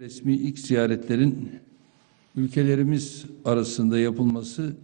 Resmi ilk ziyaretlerin ülkelerimiz arasında yapılması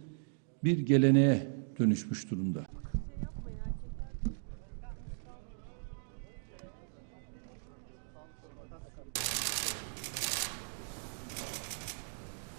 bir geleneğe dönüşmüş durumda.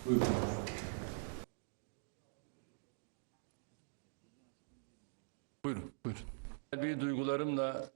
Buyurun. Buyurun, buyurun. Kalbi duygularımla,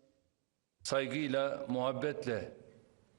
saygıyla, muhabbetle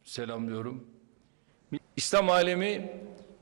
selamlıyorum. İslam alemi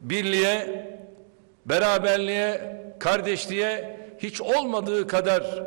birliğe, beraberliğe, kardeşliğe hiç olmadığı kadar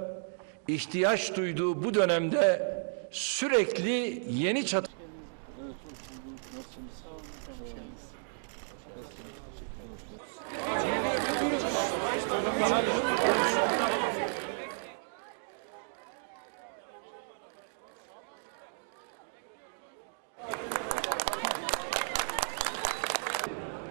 ihtiyaç duyduğu bu dönemde sürekli yeni çatı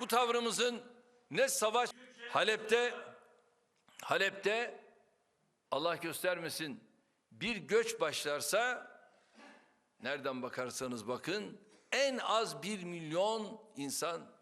Bu tavrımızın ne savaş Halep'te Halep'te Allah göstermesin bir göç başlarsa nereden bakarsanız bakın en az bir milyon insan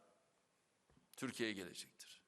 Türkiye'ye gelecektir.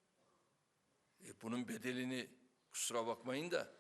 E bunun bedelini kusura bakmayın da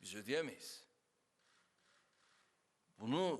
biz ödeyemeyiz. Bunu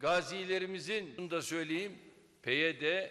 gazilerimizin bunu da söyleyeyim PYD,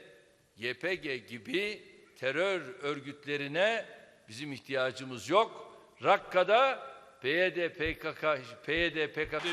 YPG gibi terör örgütlerine bizim ihtiyacımız yok. Rakka'da PYD, PKK, PYD, PKK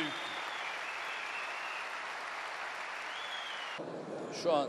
şu an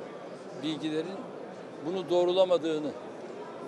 bilgilerin bunu doğrulamadığını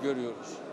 görüyoruz.